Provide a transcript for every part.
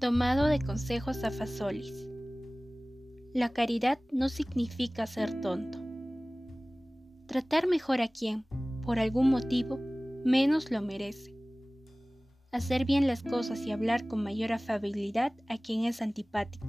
Tomado de consejos a Fasolis. La caridad no significa ser tonto. Tratar mejor a quien, por algún motivo, menos lo merece. Hacer bien las cosas y hablar con mayor afabilidad a quien es antipático.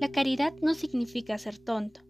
La caridad no significa ser tonto,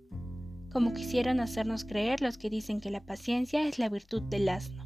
como quisieran hacernos creer los que dicen que la paciencia es la virtud del asno.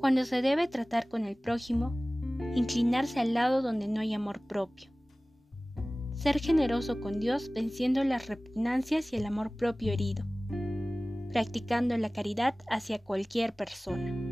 Cuando se debe tratar con el prójimo, inclinarse al lado donde no hay amor propio. Ser generoso con Dios venciendo las repugnancias y el amor propio herido, practicando la caridad hacia cualquier persona.